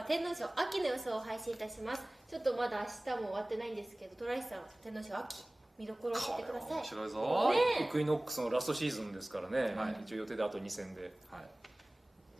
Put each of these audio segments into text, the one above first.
は天皇賞秋の予想を配信いたします。ちょっとまだ明日も終わってないんですけどトライさん天皇賞秋見どころを教えてください。面白いぞ、ねイクイノックスのラストシーズンですからね、はい。一応予定であと2戦で、はい。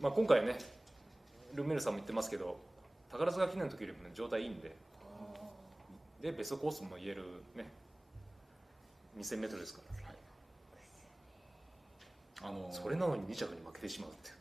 まあ、今回ねルメールさんも言ってますけど宝塚記念の時よりも、ね、状態いいんで。でベストコースも言えるね 2000m ですから、あのーそれなのに2着に負けてしまうってお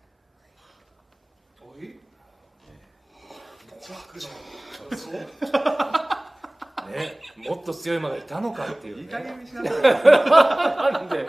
ねもっと強い馬がいたのかっていう、ね、いい加減にしなさい なんで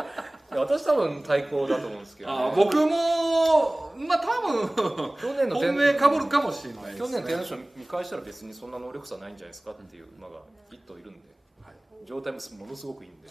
私多分対抗だと思うんですけど、あー僕もまあ多分去年の本命かぶるかもしれないです、ね、去年の天皇賞見返したら別にそんな能力差ないんじゃないですかっていう馬が一頭いるんで、はい。状態もものすごくいいんで、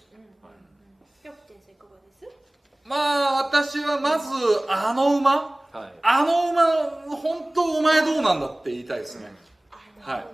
キャプテンさんいかがです。まあ私はまずあの馬はい。あの馬本当お前どうなんだって言いたいですね、あのはい。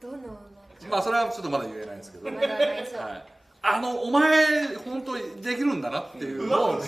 どのまあそれはちょっとまだ言えないですけど、馬まはい、あのお前本当にできるんだなっていうのを、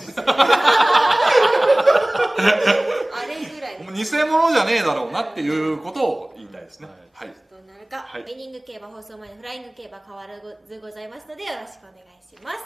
ぐらいもう偽物じゃねえだろうなっていうことを言いたいですね。はい、どうなるか、はい。ウィニング競馬放送前のフライング競馬変わらずございますのでよろしくお願いします、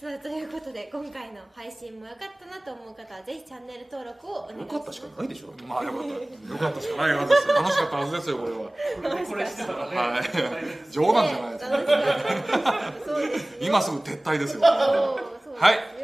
さあということで今回の配信も良かったなと思う方はぜひチャンネル登録をお願いします。よかったしかないでしょまあよかったよかったしかないはずです。よ楽しかったはずですよこれは。これこれしてたらねはい。冗談じゃないですかそうですよ。今すぐ撤退ですよ。はい